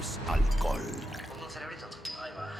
es alcohol. Un cerebrito. Ahí va.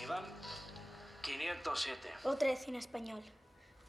Iván 507. Otra vez cine español.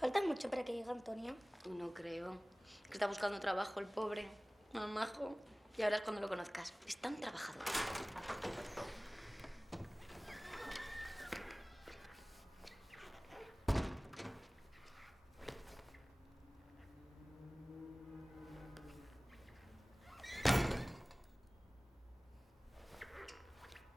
¿Falta mucho para que llegue Antonio? No creo. Que está buscando trabajo el pobre. Más majo. Y ahora es cuando lo conozcas. Es tan trabajador.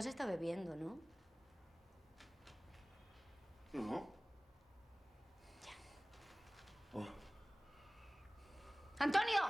Has estado bebiendo, ¿no? No. Oh. ¡Antonio!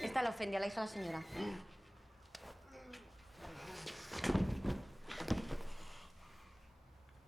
Esta la ofendía, la hija de la señora.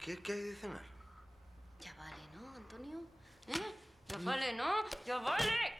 ¿Qué, qué hay de cenar? Ya vale, ¿no, Antonio? ¿Eh? Ya vale, ¿no? ¡Ya vale!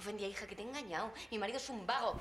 Ofendía, hija, que te he engañado. Mi marido es un vago.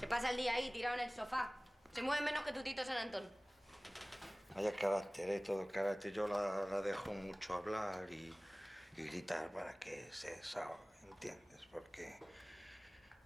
Se pasa el día ahí tirado en el sofá. Se mueve menos que tu tito San Antón. Vaya carácter, ¿eh? Todo carácter. Yo la, la dejo mucho hablar y, y gritar para que se desahogue, ¿entiendes? Porque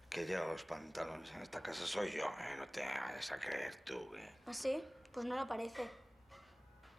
que lleva los pantalones en esta casa soy yo, ¿eh? No te vayas a creer tú, ¿eh? ¿Ah, sí? Pues no lo parece.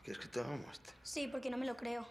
¿Quieres que te lo muestre? Sí, porque no me lo creo.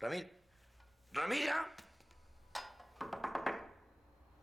Ramir. ¡Ramira!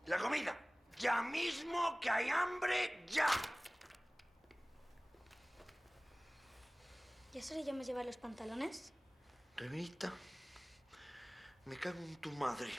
La comida. Ya mismo que hay hambre, ya. ¿Ya solo llamas llevar los pantalones? Ramirita, me cago en tu madre.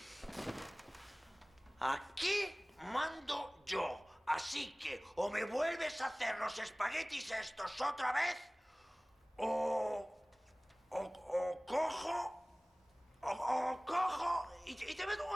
Aquí mando yo. Así que o me vuelves a hacer los espaguetis estos otra vez, o,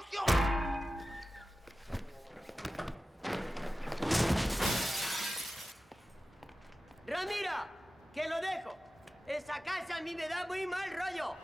opción. Ramira, que lo dejo. Esa casa a mí me da muy mal rollo.